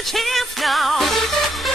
a chance now.